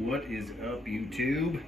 What is up, YouTube?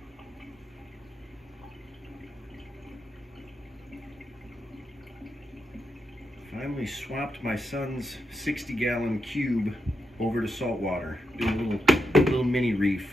Finally swapped my son's 60 gallon cube over to saltwater. Do a little, little mini reef.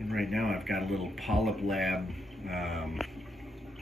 And right now I've got a little Polyp Lab um,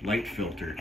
light filter.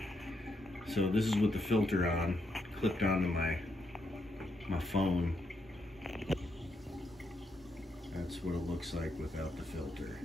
So this is with the filter on, clipped onto my my phone. That's what it looks like without the filter.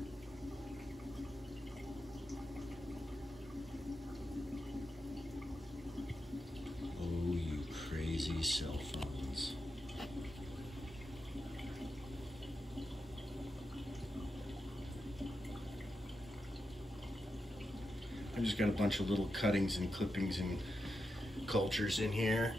Oh, you crazy cell phones. I just got a bunch of little cuttings and clippings and cultures in here.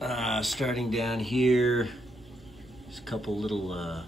Uh, starting down here, there's a couple little uh,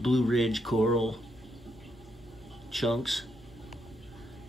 Blue Ridge coral chunks.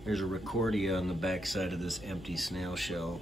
There's a Ricordea on the back side of this empty snail shell.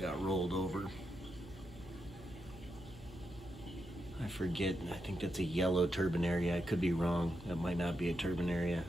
Got rolled over. I forget, I think that's a yellow turbinaria. I could be wrong. That might not be a turbinaria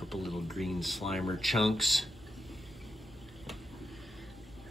couple little green slimer chunks.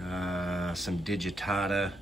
Uh, some digitata.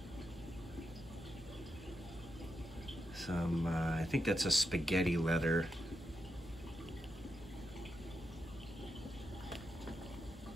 Some, uh, I think that's a spaghetti leather.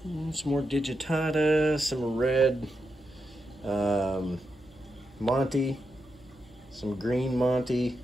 Mm, some more digitata, some red um, Monty, some green Monty.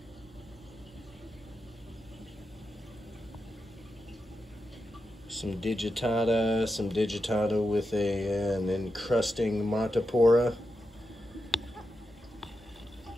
Some digitata, some digitata with a, an encrusting montipora.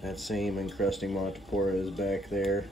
That same encrusting montipora is back there.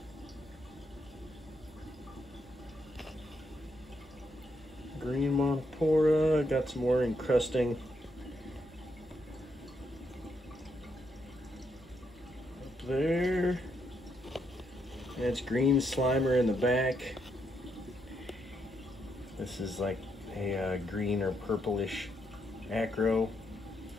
Green montipora, got some more encrusting. Up there. That's green slimer in the back. This is like a uh, green or purplish acro.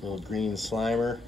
Little green slimer.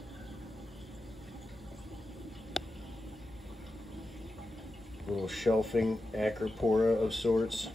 Little shelving acropora of sorts.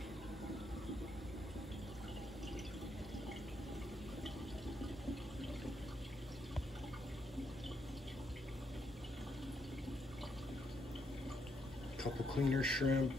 Couple cleaner shrimp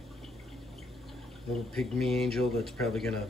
little pygmy angel that's probably gonna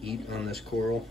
eat on this coral.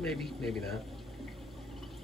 Maybe, maybe not.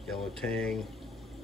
Yellow tang.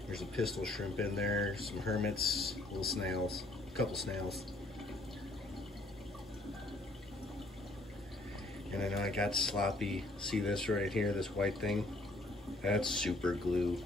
There's a pistol shrimp in there, some hermits, little snails, a couple snails. And I know I got sloppy. See this right here, this white thing? That's super glue.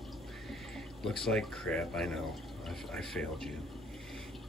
Looks like crap, I know. I, I failed you.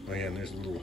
Oh yeah, and there's a little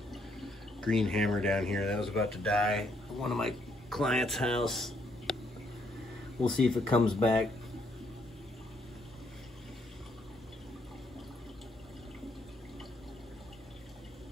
green hammer down here that was about to die one of my client's house. We'll see if it comes back.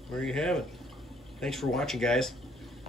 There you have it. Thanks for watching, guys.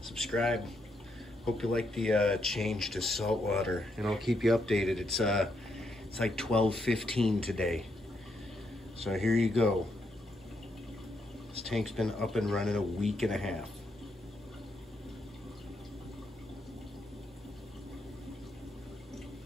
Subscribe. Hope you like the uh, change to saltwater, and I'll keep you updated. It's uh, it's like 12:15 today. So here you go. This tank's been up and running a week and a half.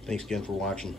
Thanks again for watching.